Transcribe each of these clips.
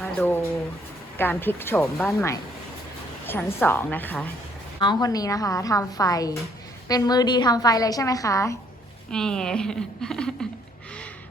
มาดูการพลิกโฉมบ้านใหม่ ชั้นสองนะคะ น้องคนนี้นะคะทำไฟ เป็นมือดีทำไฟเลยใช่ไหมคะนี่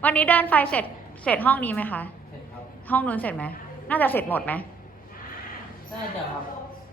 วันนี้เดินไฟเสร็จเสร็จห้องนี้ไหมคะเสร็จครับห้องนู้นเสร็จไหมน่าจะเสร็จหมดไหมน่าจะครับ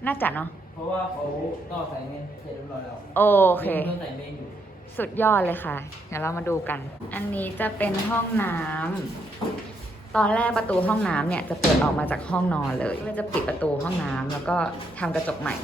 น่าจะเนาะเพราะว่าเขาต่อสายเมนเสร็จเรียบร้อยแล้วโอเคเพิ่งสายเมนอยู่สุดยอดเลยค่ะ เดี๋ยวเรามาดูกัน อันนี้จะเป็นห้องน้ำ ตอนแรกประตูห้องน้ำเนี่ยจะเปิดออกมาจากห้องนอนเลยก็จะปิดประตูห้องน้ำแล้วก็ทำกระจกใหม่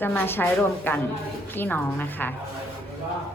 จะมาใช้รวมกันพี่น้องนะคะ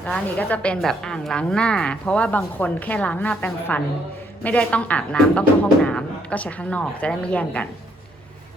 แล้วอันนี้ก็จะเป็นแบบอ่างล้างหน้า เพราะว่าบางคนแค่ล้างหน้าแปรงฟัน ไม่ได้ต้องอาบน้ำต้องเข้าห้องน้ำก็ใช้ข้างนอกจะได้ไม่แย่งกัน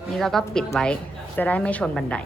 นี่เราก็ปิดไว้จะได้ไม่ชนบันได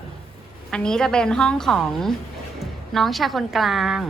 อันนี้จะเป็นห้องของน้องชายคนกลาง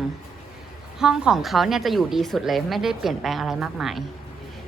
ห้องของเขาเนี่ยจะอยู่ดีสุดเลย ไม่ได้เปลี่ยนแปลงอะไรมากมาย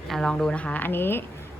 อลองดูนะคะ อันนี้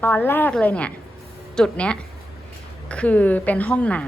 ตอนแรกเลยเนี่ย จุดเนี้ยคือเป็นห้องน้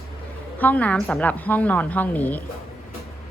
ำห้องน้ำสำหรับห้องนอนห้องนี้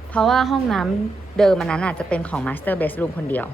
เพราะว่าห้องน้ำเดิมมันนั้นอาจจะเป็นของ Master Bedroom คนเดียว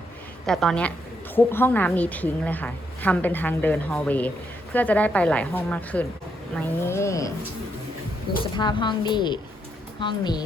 แต่ตอนเนี้ยทุบห้องน้ำนี้ทิ้งเลยค่ะทำเป็นทางเดินฮอลเวย์เพื่อจะได้ไปหลายห้องมากขึ้นนี่ดูสภาพห้องดี ห้องนี้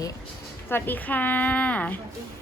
สวัสดีค่ะ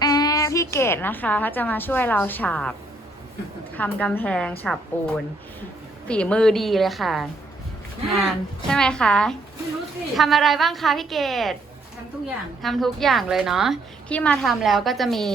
แอร์พี่เกดนะคะเขาจะมาช่วยเราฉาบทำกำแพงฉาบปูน ฝีมือดีเลยค่ะงานใช่ไหมคะไม่รู้สิทำอะไรบ้างคะพี่เกดทำทุกอย่างทำทุกอย่างเลยเนาะที่มาทำแล้วก็จะมี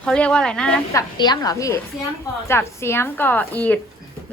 เขาเรียกว่าอะไรนะจับเตี้ยมเหรอพี่ เสียงก่อนจับเสียมก่ออิฐ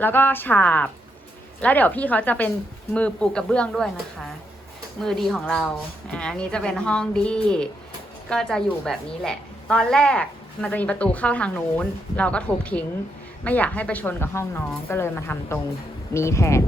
แล้วก็ฉาบ แล้วเดี๋ยวพี่เขาจะเป็นมือปูกระเบื้องด้วยนะคะ มือดีของเราอ่าอันนี้จะเป็นห้องดี ก็จะอยู่แบบนี้แหละ ตอนแรกมันจะมีประตูเข้าทางนู้น เราก็ทุบทิ้ง ไม่อยากให้ไปชนกับห้องน้องก็เลยมาทำตรงนี้แทน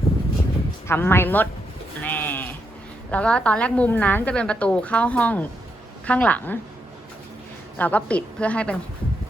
ทำใหม่หมดแน่แล้วก็ตอนแรกมุมนั้นจะเป็นประตูเข้าห้องข้างหลัง เราก็ปิดเพื่อให้เป็น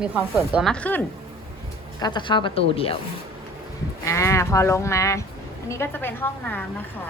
มีความส่วนตัวมากขึ้น ก็จะเข้าประตูเดียว อ่า พอลงมา อันนี้ก็จะเป็นห้องน้ำนะคะ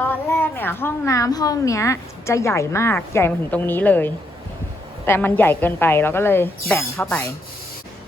ตอนแรกเนี่ยห้องน้ำห้องเนี้ย จะใหญ่มากใหญ่มาถึงตรงนี้เลย แต่มันใหญ่เกินไปเราก็เลยแบ่งเข้าไป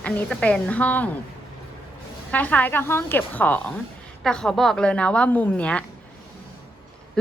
อันนี้จะเป็นห้อง คล้ายๆ กับห้องเก็บของ แต่ขอบอกเลยนะว่ามุมเนี้ย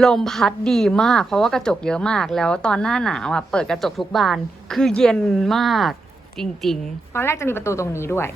ลมพัดดีมาก เพราะว่ากระจกเยอะมากแล้วตอนหน้าหนาวอะเปิดกระจกทุกบานคือเย็นมากจริง ๆ ตอนแรกจะมีประตูตรงนี้ด้วย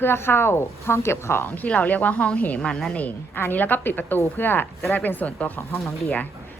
เพื่อเข้าห้องเก็บของที่เราเรียกว่าห้องเหมันนั่นเอง อันนี้แล้วก็ปิดประตูเพื่อจะได้เป็นส่วนตัวของห้องน้องเดีย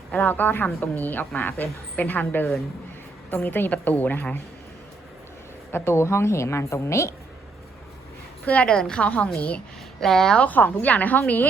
แล้วเราก็ทำตรงนี้ออกมาเป็นเป็นทางเดิน ตรงนี้จะมีประตูนะคะ ประตูห้องเหมันตรงนี้ เพื่อเดินเข้าห้องนี้ แล้วของทุกอย่างในห้องนี้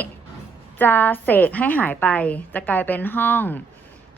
จะเสกให้หายไป จะกลายเป็นห้อง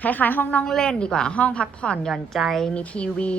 คล้ายๆ ห้องนั่งเล่นดีกว่าห้องพักผ่อนหย่อนใจมีทีวี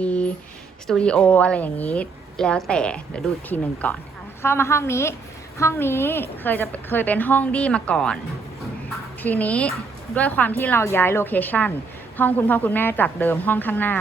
สตูดิโออะไรอย่างนี้ แล้วแต่เดี๋ยวดูทีหนึ่งก่อน เข้ามาห้องนี้ ห้องนี้เคยจะเคยเป็นห้องดีมาก่อน ทีนี้ด้วยความที่เราย้ายโลเคชันห้องคุณพ่อคุณแม่จากเดิมห้องข้างหน้า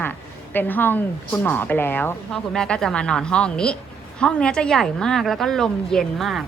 เป็นห้องคุณหมอไปแล้วคุณพ่อคุณแม่ก็จะมานอนห้องนี้ ห้องนี้จะใหญ่มากแล้วก็ลมเย็นมาก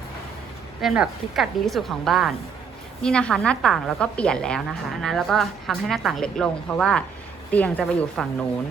เป็นแบบพิกัดดีที่สุดของบ้าน นี่นะคะ หน้าต่างเราก็เปลี่ยนแล้วนะคะอันนั้นแล้วก็ทำให้หน้าต่างเล็กลง เพราะว่าเตียงจะไปอยู่ฝั่งนู้น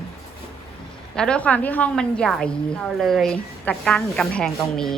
แล้วด้วยความที่ห้องมันใหญ่เราเลยจะกั้นกำแพงตรงนี้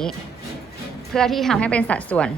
เพื่อที่ทำให้เป็นสัดส่วน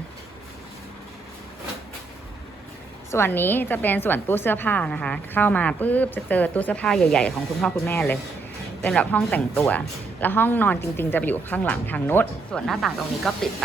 ส่วนนี้จะเป็นส่วนตู้เสื้อผ้านะคะ เข้ามาปุ๊บจะเจอตู้เสื้อผ้าใหญ่ ๆ ของคุณพ่อคุณแม่เลย เป็นแบบห้องแต่งตัว แล้วห้องนอนจริง ๆ จะไปอยู่ข้างหลังทางโน้นส่วนหน้าต่างตรงนี้ก็ปิดไป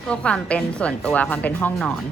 เพื่อความเป็นส่วนตัวความเป็นห้องนอน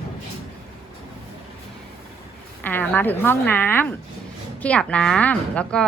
อ่ามาถึงห้องน้ำที่อาบน้ำแล้วก็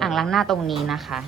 อ่างล้างหน้าตรงนี้นะคะ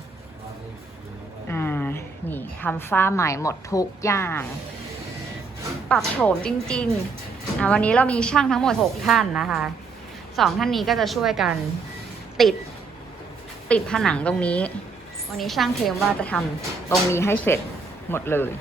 อ่า นี่ทำฝ้าใหม่หมดทุกอย่าง ปรับโฉมจริงๆ อ่าวันนี้เรามีช่างทั้งหมด 6 ท่านนะคะสองท่านนี้ก็จะช่วยกันติดติดผนังตรงนี้ วันนี้ช่างเคลมว่าจะทำตรงนี้ให้เสร็จหมดเลย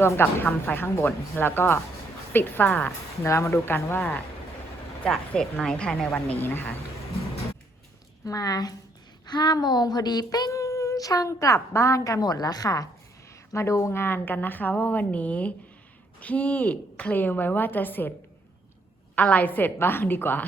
รวมกับทำไฟข้างบน แล้วก็ติดฝ้า เดี๋ยวเรามาดูกันว่าจะเสร็จไหมภายในวันนี้นะคะ มา ห้าโมงพอดีเป้งช่างกลับบ้านกันหมดแล้วค่ะ มาดูงานกันนะคะว่าวันนี้ที่เคลมไว้ว่าจะเสร็จอะไรเสร็จบ้างดีกว่า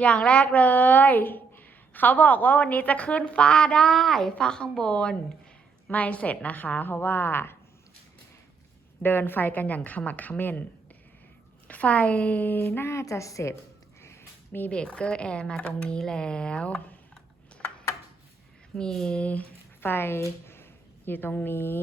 อย่างแรกเลย เขาบอกว่าวันนี้จะขึ้นฝ้าได้ฝ้าข้างบน ไม่เสร็จนะคะ เพราะว่า เดินไฟกันอย่างขมักขม้น ไฟน่าจะเสร็จ มีเบรกเกอร์แอร์มาตรงนี้แล้ว มีไฟอยู่ตรงนี้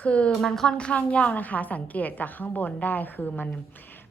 คือมันค่อนข้างยากนะคะ สังเกตจากข้างบนได้คือมัน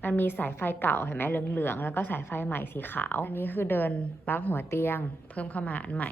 มันมีสายไฟเก่าเห็นไหมเหลืองๆแล้วก็สายไฟใหม่สีขาว อันนี้คือเดินปลั๊กหัวเตียง เพิ่มเข้ามาอันใหม่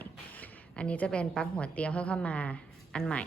อันนี้จะเป็นปลั๊กหัวเตียงเพิ่มเข้ามาอันใหม่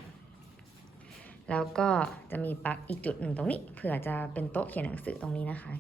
แล้วก็จะมีปลั๊กอีกจุดหนึ่งตรงนี้ เผื่อจะเป็นโต๊ะเขียนหนังสือตรงนี้นะคะ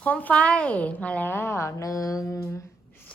โคมไฟมาแล้วหนึ่ง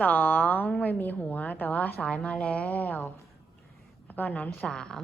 สองไม่มีหัวแต่ว่าสายมาแล้ว แล้วก็นั้นสาม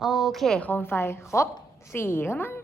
โอเคโคมไฟครบสี่แล้วมั้ง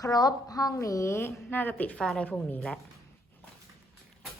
ครบห้องนี้น่าจะติดไฟได้พรุ่งนี้แหละ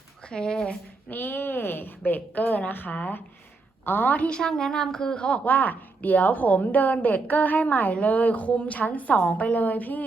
โอเค นี่เบรกเกอร์นะคะอ๋อที่ช่างแนะนำคือเขาบอกว่า เดี๋ยวผมเดินเบรกเกอร์ให้ใหม่เลย คุมชั้นสองไปเลยพี่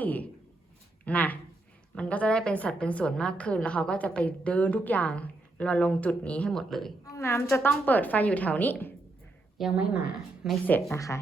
นะมันก็จะได้เป็นสัดเป็นส่วนมากขึ้นแล้วเขาก็จะไปเดินทุกอย่าง เราลงจุดนี้ให้หมดเลย ห้องน้ำจะต้องเปิดไฟอยู่แถวนี้ ยังไม่มาไม่เสร็จนะคะ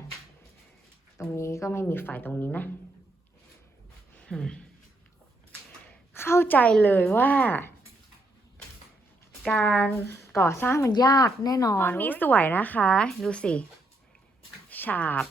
ตรงนี้ก็ไม่มีไฟตรงนี้นะอืมเข้าใจเลยว่า การก่อสร้างมันยากแน่นอนห้องนี้สวยนะคะ ดูสิ ฉาบ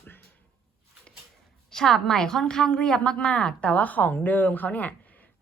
ฉาบใหม่ค่อนข้างเรียบมาก ๆ แต่ว่าของเดิมเขาเนี่ย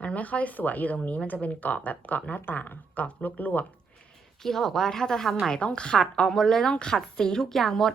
มันไม่ค่อยสวยอยู่ตรงนี้มันจะเป็นกรอบแบบกรอบหน้าต่างกรอบลวกๆพี่เขาบอกว่าถ้าจะทำใหม่ต้องขัดออกหมดเลยต้องขัดสีทุกอย่างหมด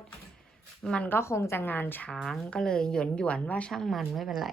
มันก็คงจะงานช้างก็เลยหยวนหยวนๆว่าช่างมันไม่เป็นไร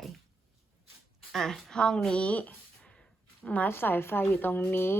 อะห้องนี้มัดสายไฟอยู่ตรงนี้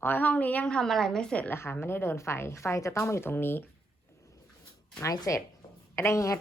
โอ้ยห้องนี้ยังทำอะไรไม่เสร็จเลยค่ะไม่ได้เดินไฟไฟจะต้องมาอยู่ตรงนี้ไม่เสร็จอะไรเงี้ย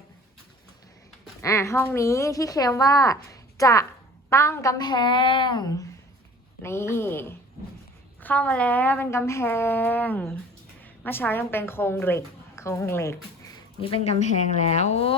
อะห้องนี้ที่เคลมว่า จะตั้งกำแพง นี่ เข้ามาแล้วเป็นกำแพงเมื่อเช้ายังเป็นโครงเหล็ก โครงเหล็ก นี่เป็นกำแพงแล้วโอ้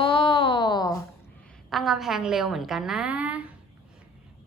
ตั้งกำแพงเร็วเหมือนกันนะ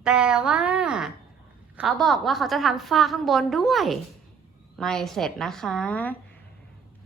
แต่ว่า เขาบอกว่าเขาจะทำฝ้าข้างบนด้วย ไม่เสร็จนะคะ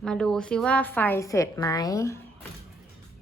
มาดูซิว่าไฟเสร็จไหม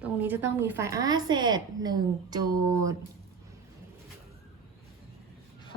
ตรงนี้จะต้องมีไฟอ่าเสร็จหนึ่งจุด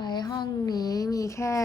ไฟห้องนี้มีแค่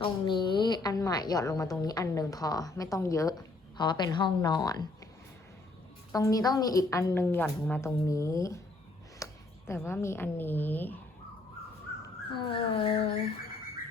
ตรงนี้อันใหม่หยอดลงมาตรงนี้อันหนึ่งพอไม่ต้องเยอะ เพราะว่าเป็นห้องนอน ตรงนี้ต้องมีอีกอันหนึ่งหย่อนลงมาตรงนี้ แต่ว่ามีอันนี้เออ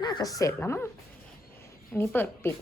น่าจะเสร็จแล้วมั้งอันนี้เปิดปิด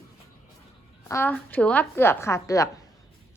เออถือว่าเกือบค่ะเกือบ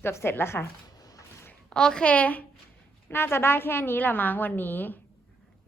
เกือบเสร็จแล้วค่ะ โอเค น่าจะได้แค่นี้ละมั้งวันนี้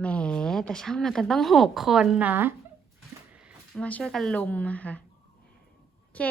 แหมแต่ช่างมากันต้องหกคนนะ มาช่วยกันลุมอะค่ะ โอเค